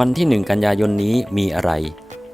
วันที่ 1 กันยายนนี้มีอะไร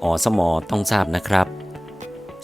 อสมต้องทราบนะครับ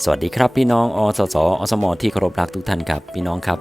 สวัสดีครับพี่น้องอสสอสมที่เคารพรักทุกท่านครับพี่น้องครับ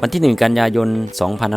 วันที่ 1 กันยายน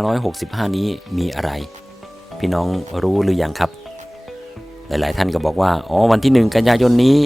2565 นี้มีอะไร พี่น้องรู้หรือยังครับ หลาย ๆ ท่านก็บอกว่าอ๋อวันที่ 1 กันยายนนี้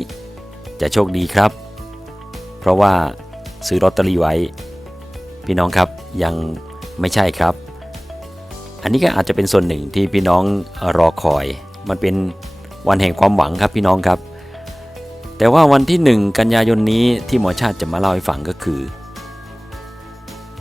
จะโชคดีครับ เพราะว่าซื้อลอตเตอรี่ไว้ พี่น้องครับยังไม่ใช่ครับ อันนี้ก็อาจจะเป็นส่วนหนึ่งที่พี่น้องรอคอย มันเป็นวันแห่งความหวังครับพี่น้องครับ แต่ว่าวันที่ 1 กันยายนนี้ที่หมอชาติจะมาเล่าให้ฟังก็คือ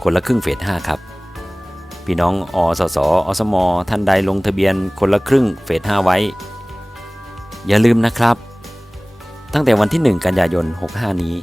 คนละครึ่งเฟส5ครับ พี่น้องอสสอสมท่านใดลงทะเบียนคนละครึ่งเฟส5ไว้ อย่าลืมนะครับ ตั้งแต่วันที่ 1 กันยายน 65 นี้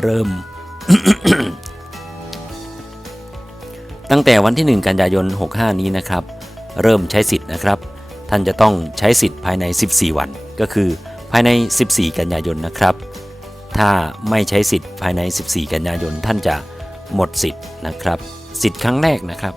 เริ่ม ตั้งแต่วันที่ 1 กันยายน 65 นี้นะครับ เริ่มใช้สิทธิ์นะครับ ท่านจะต้องใช้สิทธิ์ภายใน 14 วัน ก็คือภายใน 14 กันยายนนะครับ ถ้าไม่ใช้สิทธิ์ภายใน 14 กันยายน ท่านจะหมดสิทธิ์นะครับ สิทธิ์ครั้งแรกนะครับ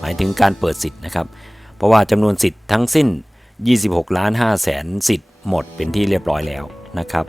หมายถึงการเปิดสิทธิ์นะครับ เพราะว่าจำนวนสิทธิ์ทั้งสิ้น 26ล้าน5แสนสิทธิ์หมดเป็นที่เรียบร้อยแล้วนะครับ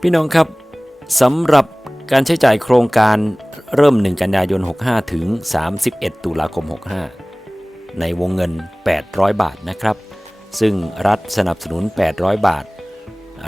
พี่น้องครับสำหรับการใช้จ่ายโครงการเริ่ม 1 กันยายน 65 ถึง 31 ตุลาคม 65 ในวงเงิน 800 บาทนะครับ ซึ่งรัฐสนับสนุน 800 บาท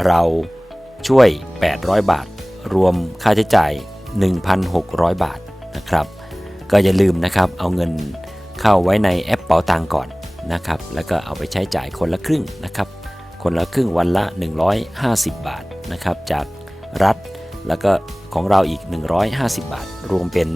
เราช่วย 800 บาท รวมค่าใช้จ่าย 1,600 บาทนะครับ ก็อย่าลืมนะครับเอาเงินเข้าไว้ในแอปเป๋าตังก่อนนะครับ แล้วก็เอาไปใช้จ่ายคนละครึ่งนะครับ คนละครึ่งวันละ 150 บาทนะครับ จากรัฐแล้วก็ของเราอีก 150 บาท รวมเป็น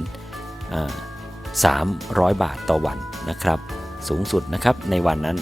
300 บาทต่อวันนะครับ สูงสุดนะครับในวันนั้น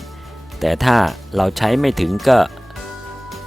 แต่ถ้าเราใช้ไม่ถึงก็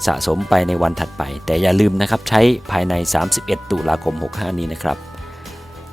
สะสมไปในวันถัดไป แต่อย่าลืมนะครับใช้ภายใน 31 ตุลาคม 65 นี้นะครับ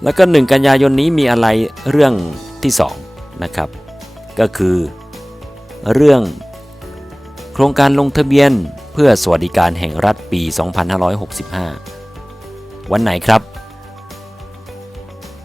แล้วก็ 1 กันยายนนี้มีอะไรเรื่องที่2นะครับก็คือเรื่องโครงการลงทะเบียนเพื่อสวัสดิการแห่งรัฐปี 2565 วันไหนครับ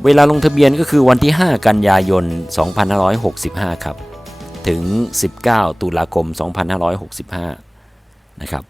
เวลาลงทะเบียนก็คือวันที่ 5 กันยายน 2565 ครับ ถึง 19 ตุลาคม 2565 นะครับ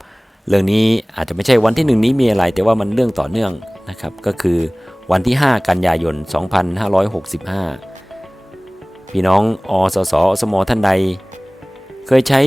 เรื่องนี้อาจจะไม่ใช่วันที่ 1 นี้มีอะไร แต่ว่ามันเรื่องต่อเนื่องนะครับ ก็คือวันที่ 5 กันยายน 2565 พี่น้องอสสอสมท่านใด เคยใช้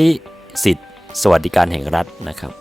สิทธิ์สวัสดิการแห่งรัฐนะครับ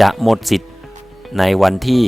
จะหมดสิทธิ์ในวันที่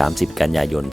30 กันยายน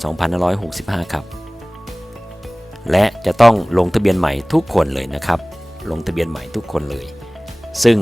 2565 ครับ และจะต้องลงทะเบียนใหม่ทุกคนเลยนะครับ ลงทะเบียนใหม่ทุกคนเลย ซึ่ง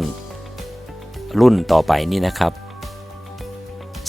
รุ่นต่อไปนี่นะครับ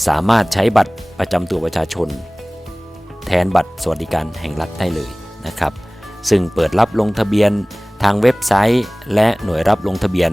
สามารถใช้บัตรประจำตัวประชาชน แทนบัตรสวัสดิการแห่งรัฐได้เลยนะครับ ซึ่งเปิดรับลงทะเบียนทางเว็บไซต์ และหน่วยรับลงทะเบียน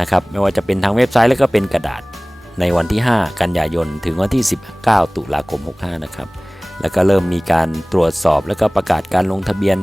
นะครับ ไม่ว่าจะเป็นทางเว็บไซต์แล้วก็เป็นกระดาษ ในวันที่ 5 กันยายน ถึงวันที่ 19 ตุลาคม 65 นะครับ แล้วก็เริ่มมีการตรวจสอบแล้วก็ประกาศการลงทะเบียน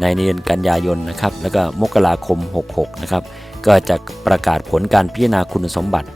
ในเดือนกันยายนนะครับ แล้วก็มกราคม 66 นะครับ ก็จะประกาศผลการพิจารณาคุณสมบัติ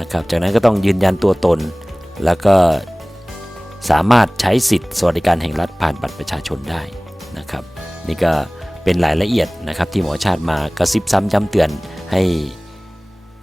นะครับ จากนั้นก็ต้องยืนยันตัวตน แล้วก็สามารถใช้สิทธิ์สวัสดิการแห่งรัฐผ่านบัตรประชาชนได้นะครับ นี่ก็เป็นรายละเอียดนะครับที่หมอชาติมากระซิบซ้ำย้ำเตือนให้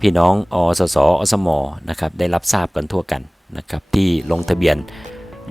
พี่น้องอสสอสมนะครับได้รับทราบกันทั่วกันนะครับที่ลงทะเบียน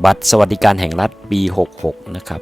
บัตรสวัสดิการแห่งรัฐปี 66 นะครับ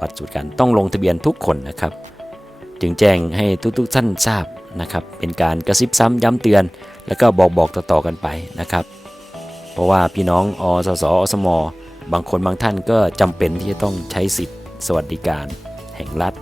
บัตรสวัสดิการต้องลงทะเบียนทุกคนนะครับ จึงแจ้งให้ทุกๆท่านทราบนะครับ เป็นการกระซิบซ้ำย้ำเตือน แล้วก็บอกบอกต่อๆกันไปนะครับ เพราะว่าพี่น้องอสสอสมบางคนบางท่านก็จำเป็นที่จะต้องใช้สิทธิ์สวัสดิการแห่งรัฐ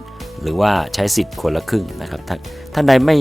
หรือว่าใช้สิทธิ์คนละครึ่งนะครับท่านท่านใดไม่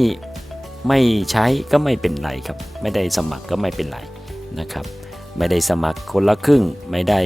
ไม่ใช้ก็ไม่เป็นไรครับ ไม่ได้สมัครก็ไม่เป็นไรนะครับ ไม่ได้สมัครคนละครึ่ง ไม่ได้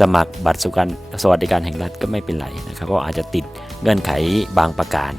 สมัครบัตรสวัสดิการสวัสดิการแห่งรัฐก็ไม่เป็นไรนะครับ ก็อาจจะติดเงื่อนไขบางประการ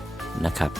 นะครับ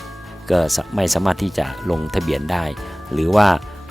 ก็ไม่สามารถที่จะลงทะเบียนได้ หรือว่า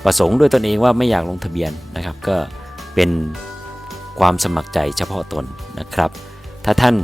ประสงค์ด้วยตนเองว่าไม่อยากลงทะเบียนนะครับ ก็เป็นความสมัครใจเฉพาะตนนะครับ ถ้าท่าน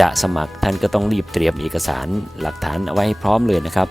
จะสมัครท่านก็ต้องรีบเตรียมเอกสารหลักฐานเอาไว้ให้พร้อมเลยนะครับ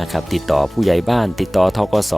นะครับ ติดต่อผู้ใหญ่บ้าน ติดต่อทกส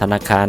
ธนาคาร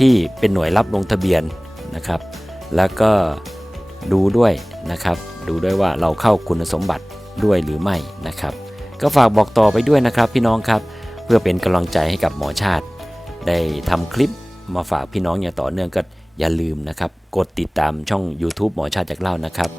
ที่เป็นหน่วยรับลงทะเบียนนะครับ แล้วก็ดูด้วยนะครับ ดูด้วยว่าเราเข้าคุณสมบัติด้วยหรือไม่นะครับ ก็ฝากบอกต่อไปด้วยนะครับ พี่น้องครับเพื่อเป็นกำลังใจให้กับหมอชาติ ได้ทำคลิปมาฝากพี่น้องอย่างต่อเนื่องก็อย่าลืมนะครับ กดติดตามช่อง YouTube หมอชาติจากเล่านะครับ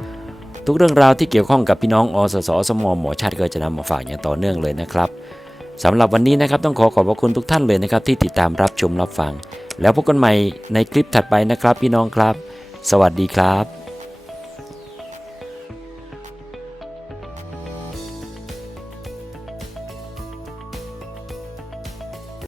ทุกเรื่องราวที่เกี่ยวข้องกับพี่น้องอสสสมหมอชาติก็จะนำมาฝากอย่างต่อเนื่องเลยนะครับสำหรับวันนี้นะครับต้องขอขอบพระคุณทุกท่านเลยนะครับที่ติดตามรับชมรับฟัง แล้วพบกันใหม่ในคลิปถัดไปนะครับ พี่น้องครับ สวัสดีครับ